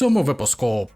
цьому випуску.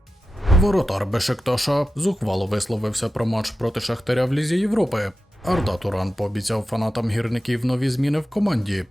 Воротар Бешикташа зухвало висловився про матч проти Шахтаря в Лізі Європи. Арда Туран пообіцяв фанатам гірників нові зміни в команді.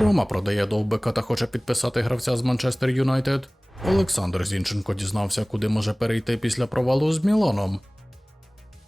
Рома продає довбика та хоче підписати гравця з Манчестер Юнайтед. Олександр Зінченко дізнався, куди може перейти після провалу з Міланом.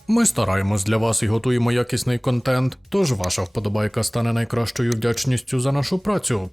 Ми стараємось для вас і готуємо якісний контент, тож ваша вподобайка стане найкращою вдячністю за нашу працю.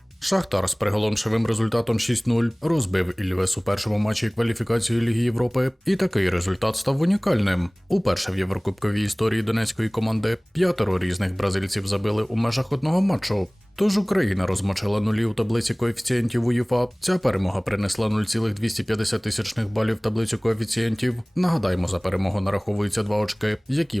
Шахтар з приголомшивим результатом 6-0 розбив Ільвес у першому матчі кваліфікації Ліги Європи, і такий результат став унікальним. Уперше в єврокубковій історії донецької команди п'ятеро різних бразильців забили у межах одного матчу. Тож Україна розмочила нулі у таблиці коефіцієнтів УЄФА. Ця перемога принесла 0,250 тисячних балів в таблицю коефіцієнтів. Нагадаємо, за перемогу нараховуються два очки, які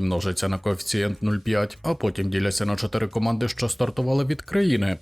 множаться на коефіцієнт 0,5, а потім діляться на чотири команди, що стартували від країни.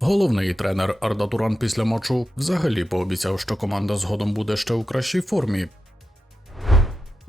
Головний тренер Арда Туран після матчу взагалі пообіцяв, що команда згодом буде ще у кращій формі.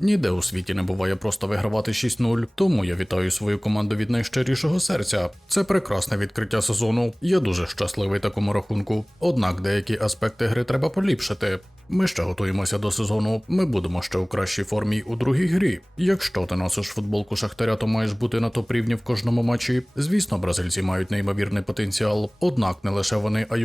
Ніде у світі не буває просто вигравати 6-0, тому я вітаю свою команду від найщирішого серця. Це прекрасне відкриття сезону. Я дуже щасливий такому рахунку. Однак деякі аспекти гри треба поліпшити. Ми ще готуємося до сезону. Ми будемо ще у кращій формі у другій грі. Якщо ти носиш футболку Шахтаря, то маєш бути на топ рівні в кожному матчі. Звісно, бразильці мають неймовірний потенціал. Однак не лише вони, а й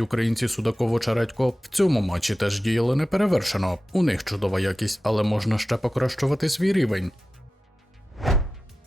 українці Судаково Чередько в цьому матчі теж діяли неперевершено. У них чудова якість, але можна ще покращувати свій рівень.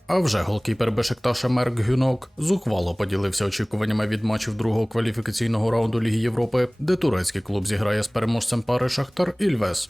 А вже голкіпер Бешикташа Мерк Гюнок зухвало поділився очікуваннями від матчів другого кваліфікаційного раунду Ліги Європи, де турецький клуб зіграє з переможцем пари Шахтар Ільвес.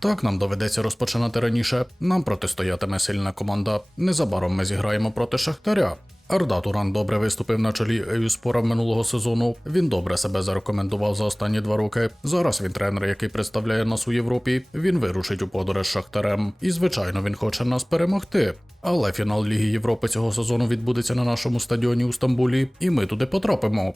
Так нам доведеться розпочинати раніше. Нам протистоятиме сильна команда. Незабаром ми зіграємо проти Шахтаря. Арда Туран добре виступив на чолі Еюспора минулого сезону. Він добре себе зарекомендував за останні два роки. Зараз він тренер, який представляє нас у Європі. Він вирушить у подорож Шахтарем. І звичайно, він хоче нас перемогти. Але фінал Ліги Європи цього сезону відбудеться на нашому стадіоні у Стамбулі, і ми туди потрапимо.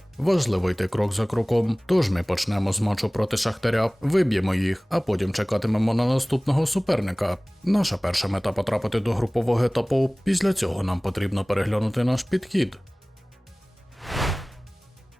Важливо йти крок за кроком. Тож ми почнемо з матчу проти Шахтаря, виб'ємо їх, а потім чекатимемо на наступного суперника. Наша перша мета потрапити до групового етапу. Після цього нам потрібно переглянути наш підхід.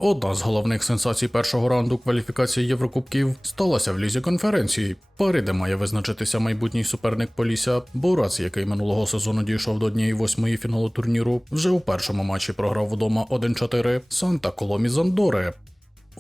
Одна з головних сенсацій першого раунду кваліфікації Єврокубків сталася в лізі конференції. Пари, де має визначитися майбутній суперник Полісся, Бурац, який минулого сезону дійшов до однієї восьмої фіналу турніру, вже у першому матчі програв вдома 1-4 Санта Коломі з Андори.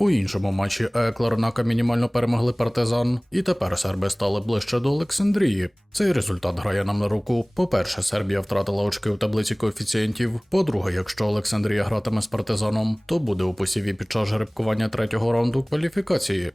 У іншому матчі ЕК Ларнака мінімально перемогли партизан, і тепер серби стали ближче до Олександрії. Цей результат грає нам на руку. По-перше, Сербія втратила очки у таблиці коефіцієнтів. По-друге, якщо Олександрія гратиме з партизаном, то буде у посіві під час жеребкування третього раунду кваліфікації.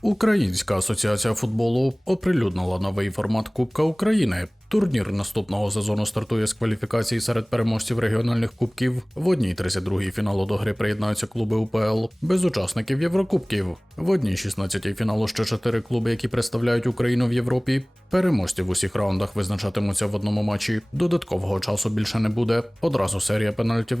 Українська асоціація футболу оприлюднила новий формат Кубка України. Турнір наступного сезону стартує з кваліфікації серед переможців регіональних кубків. В одній 32-й фіналу до гри приєднаються клуби УПЛ без учасників Єврокубків. В одній 16-й фіналу ще чотири клуби, які представляють Україну в Європі. Переможці в усіх раундах визначатимуться в одному матчі. Додаткового часу більше не буде. Одразу серія пенальтів в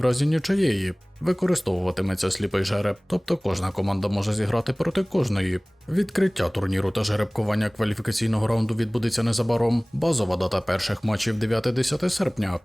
разі нічиєї. Використовуватиметься сліпий жереб, тобто кожна команда може зіграти проти кожної. Відкриття турніру та жеребкування кваліфікаційного раунду відбудеться незабаром. Базова дата перших матчів 9-10 серпня.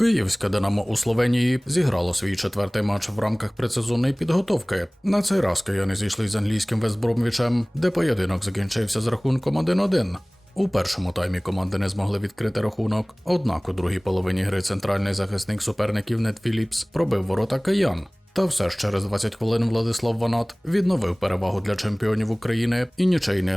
Київське Динамо у Словенії зіграло свій четвертий матч в рамках предсезонної підготовки. На цей раз кияни зійшли з англійським Вестбромвічем, де поєдинок закінчився з рахунком 1-1. У першому таймі команди не змогли відкрити рахунок, однак у другій половині гри центральний захисник суперників Нет Філіпс пробив ворота киян. Та все ж через 20 хвилин Владислав Ванат відновив перевагу для чемпіонів України і нічийний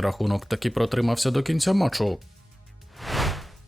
рахунок таки протримався до кінця матчу.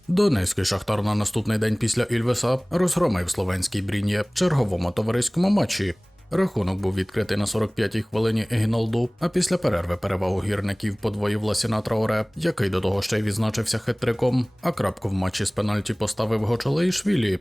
Донецький шахтар на наступний день після Ільвеса розгромив словенський Брін'є в черговому товариському матчі. Рахунок був відкритий на 45-й хвилині Егіналду, а після перерви перевагу гірників подвоїв Ласіна Траоре, який до того ще й відзначився хет-триком, а крапку в матчі з пенальті поставив Гочалеїшвілі.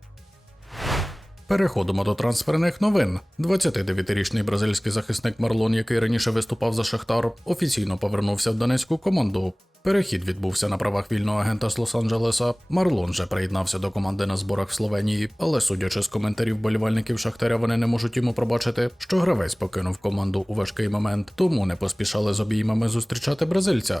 Переходимо до трансферних новин. 29-річний бразильський захисник Марлон, який раніше виступав за Шахтар, офіційно повернувся в донецьку команду. Перехід відбувся на правах вільного агента з Лос-Анджелеса. Марлон же приєднався до команди на зборах в Словенії, але судячи з коментарів болівальників Шахтаря, вони не можуть йому пробачити, що гравець покинув команду у важкий момент, тому не поспішали з обіймами зустрічати бразильця.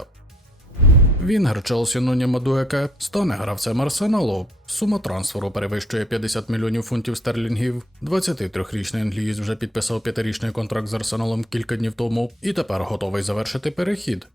Вінгер Челсі Нуні Мадуеке стане гравцем Арсеналу. Сума трансферу перевищує 50 мільйонів фунтів стерлінгів. 23-річний англієць вже підписав п'ятирічний контракт з Арсеналом кілька днів тому і тепер готовий завершити перехід.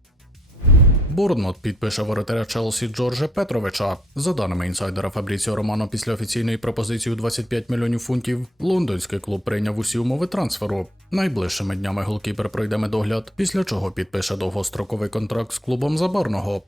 Борнмут підпише воротаря Челсі Джорджа Петровича. За даними інсайдера Фабріціо Романо, після офіційної пропозиції у 25 мільйонів фунтів, лондонський клуб прийняв усі умови трансферу. Найближчими днями голкіпер пройде медогляд, після чого підпише довгостроковий контракт з клубом Забарного.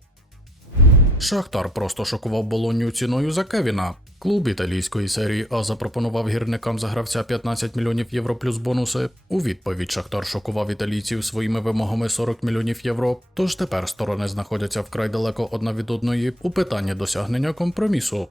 Шахтар просто шокував Болонню ціною за Кевіна. Клуб італійської серії А запропонував гірникам за гравця 15 мільйонів євро плюс бонуси. У відповідь Шахтар шокував італійців своїми вимогами 40 мільйонів євро. Тож тепер сторони знаходяться вкрай далеко одна від одної у питанні досягнення компромісу.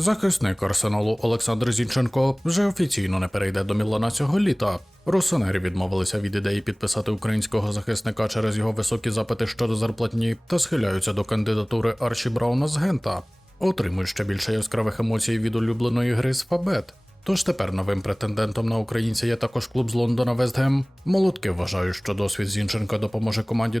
Захисник арсеналу Олександр Зінченко вже офіційно не перейде до Мілана цього літа. Росонери відмовилися від ідеї підписати українського захисника через його високі запити щодо зарплатні та схиляються до кандидатури Арчі Брауна з Гента. Отримують ще більше яскравих емоцій від улюбленої гри з Фабет. Тож тепер новим претендентом на українця є також клуб з Лондона Вестгем. Молодки вважають, що досвід Зінченка допоможе команді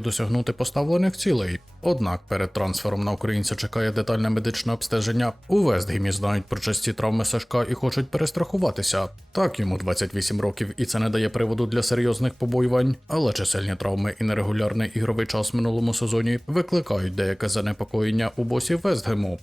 досягнути поставлених цілей. Однак перед трансфером на українця чекає детальне медичне обстеження. У Вестгемі знають про часті травми Сашка і хочуть перестрахуватися. Так йому 28 років, і це не дає приводу для серйозних побоювань, але чисельні травми і нерегулярний ігровий час в минулому сезоні викликають деяке занепокоєння у босі Вестгему.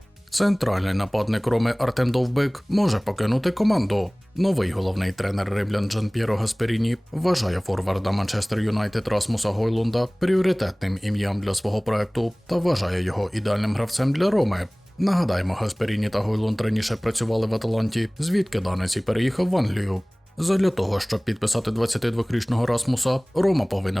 Центральний нападник Роми Артем Довбик може покинути команду. Новий головний тренер римлян Джан П'єро Гасперіні вважає форварда Манчестер Юнайтед Расмуса Гойлунда пріоритетним ім'ям для свого проекту та вважає його ідеальним гравцем для Роми. Нагадаємо, Гасперіні та Гойлунд раніше працювали в Аталанті, звідки данець і переїхав в Англію. Задля того, щоб підписати 22-річного Расмуса, Рома повинна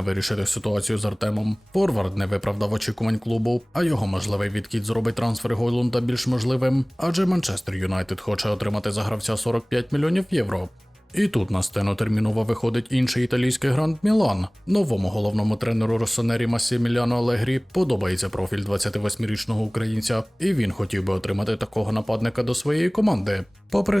вирішити ситуацію з Артемом. Форвард не виправдав очікувань клубу, а його можливий відхід зробить трансфер Гойлунда більш можливим, адже Манчестер Юнайтед хоче отримати за гравця 45 мільйонів євро. І тут на сцену терміново виходить інший італійський грант Мілан. Новому головному тренеру Росонері Масіміляно Алегрі подобається профіль 28-річного українця, і він хотів би отримати такого нападника до своєї команди. Попри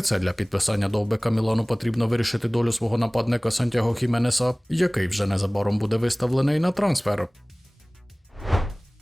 це, для підписання довбека Мілану потрібно вирішити долю свого нападника Сантьяго Хіменеса, який вже незабаром буде виставлений на трансфер.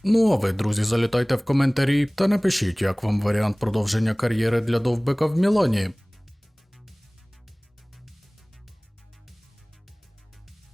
Ну а ви, друзі, залітайте в коментарі та напишіть, як вам варіант продовження кар'єри для довбека в Мілані.